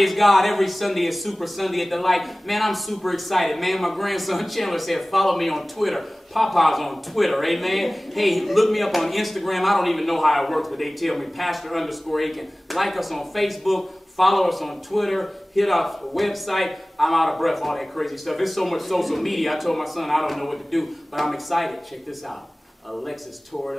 praise God. Every Sunday is Super Sunday at the Light. Man, I'm super excited. Man, my grandson Chandler said, follow me on Twitter. Papa's on Twitter, amen. Hey, look me up on Instagram. I don't even know how it works, but they tell me, Pastor underscore Aiken. Like us on Facebook. Follow us on Twitter. Hit our website. I'm out of breath, all that crazy stuff. It's so much social media. I told my son I don't know what to do, but I'm excited. Check this out. Alexis tore it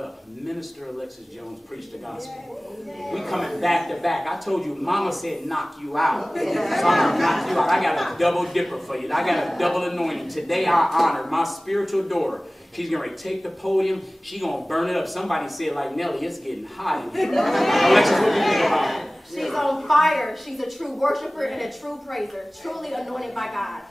up. Minister Alexis Jones preached the gospel. We coming back to back. I told you, Mama said knock you out. So I'm gonna knock you out. I got a double dipper for you. I got a double anointing. Today I honor my spiritual daughter. She's gonna take the podium. She gonna burn it up. Somebody said like Nelly, it's getting hot in here. Alexis, what do you think about it? She's on fire. She's a true worshiper and a true praiser. Truly anointed by God.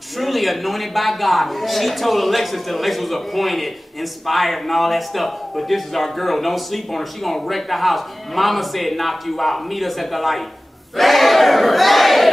Truly anointed by God. She told Alexis that Alexis was appointed, inspired, and all that stuff. But this is our girl. Don't sleep on her. She gonna wreck the house. Mama said knock you out. Meet us at the light. Fair, faith,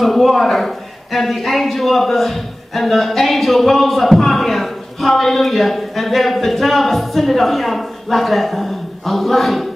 the water, and the angel of the and the angel rose upon him. Hallelujah. And then the dove ascended on him like a, a, a light.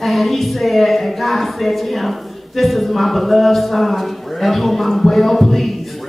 And he said, and God said to him, This is my beloved son, in whom I'm well pleased.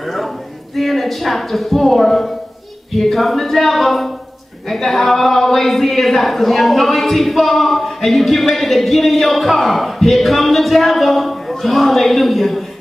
Then in chapter 4, here comes the devil. Ain't that how it always is after the anointing fall and you get ready to get in your car? Here comes the devil. Hallelujah.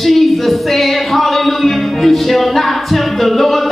Jesus said, hallelujah, you shall not tempt the Lord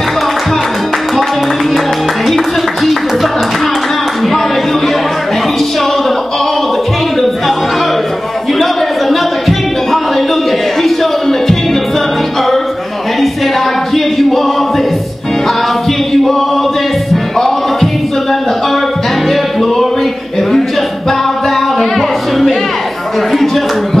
and gentlemen.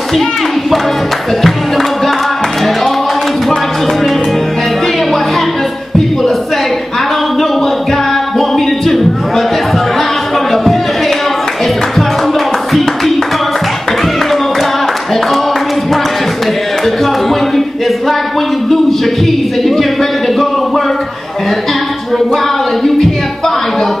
It's like when you lose your keys and you get ready to go to work, and after a while, and you can't find them.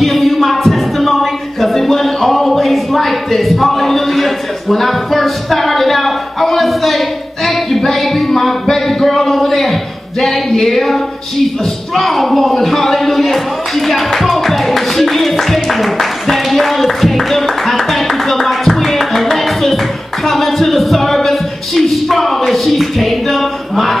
When I first started out, I want to say, thank you, baby, my baby girl over there. Danielle, she's a strong woman, hallelujah. She got four babies, she is kingdom. Danielle is kingdom. I thank you for my twin, Alexis, coming to the service. She's strong and she's kingdom. My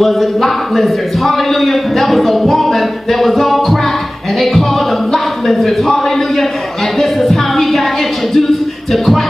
was it lock lizards. Hallelujah. That was a woman that was on crack and they called them lock lizards. Hallelujah. And this is how he got introduced to crack.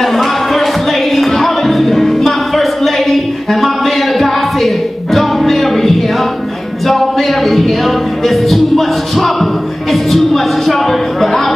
And my first lady, hallelujah, my first lady and my man of God said, don't marry him. Don't marry him. It's too much trouble. It's too much trouble. But I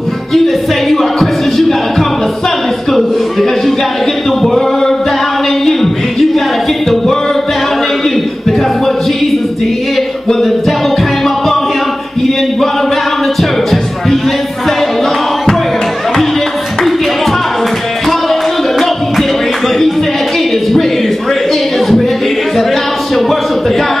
Yeah.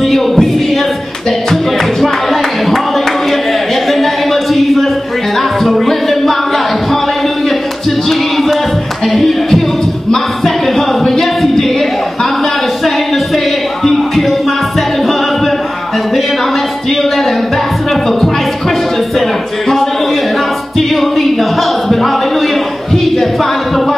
the obedience that took us to dry land. Hallelujah. In the name of Jesus. And I surrender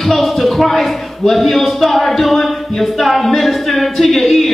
close to Christ, what he'll start doing, he'll start ministering to your ears.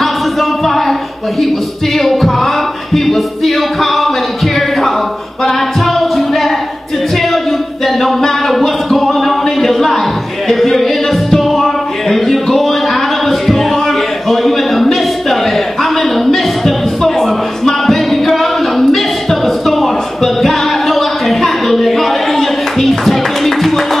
but God know I can handle it. Hallelujah. He's taking me to another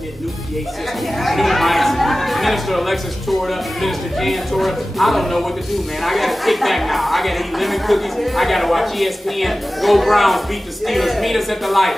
new PA system, new mics. Minister Alexis tore it up, Minister Jan tore it up. I don't know what to do, man. I gotta kick back now. I gotta eat lemon cookies. I gotta watch ESPN. Go Browns beat the Steelers. Meet us at the light.